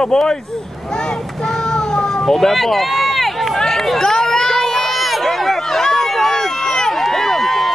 Go, boys. Hold that ball. Go, Ryan!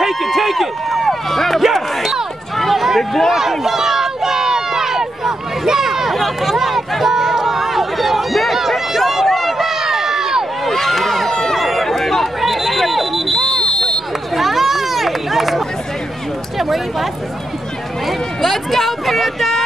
Take it, take it. Yes. Big blocking. Jim, where are your glasses? Let's go, Panthers!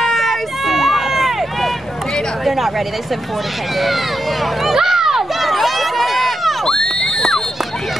They're not ready. They said four to ten days.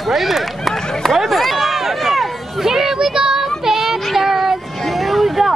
Raymond. Raymond. Here we go, Panthers. Here we go.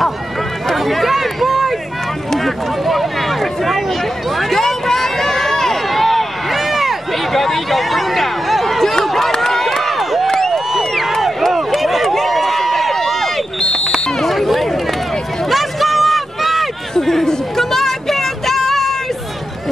Oh. Go, boys! Go, Panthers! Yeah! There you go, there you go. Bring him down. Let's go,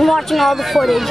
I'm watching all the footage. Go,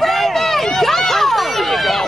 Raven! Go!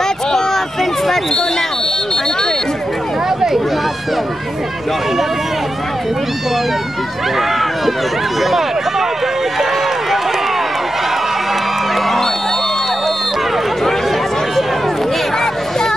Let's go offense. Let's go now. On Chris. Come on, come on.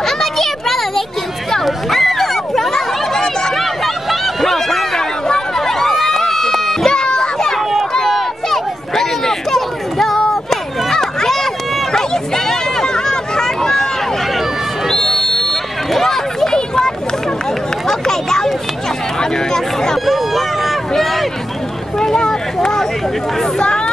I'm a dear brother. Thank you. Go. I'm a dear brother. Come on, bring him down. Right in there. No pen. Oh, yes. Are you standing Okay, that was just I'm messed up. Bring up the Stop. I'm not supposed to be singing. Go, purple.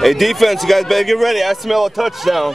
Hey, defense, you guys better get ready. I smell a touchdown.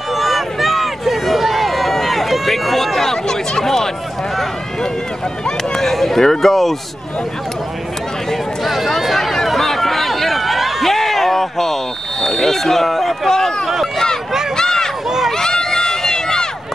Big fourth down, boys. Come on. Here it goes. Come on, come on, get him. Yeah! Oh, I There you guess go, not. purple.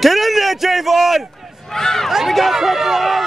Get in there, Javon! We got purple.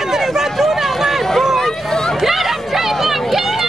Anthony, run through that line, boys! Get him, Trayvon! Get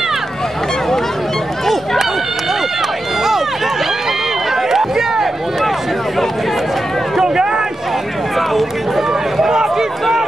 him! Go, guys. Block inside.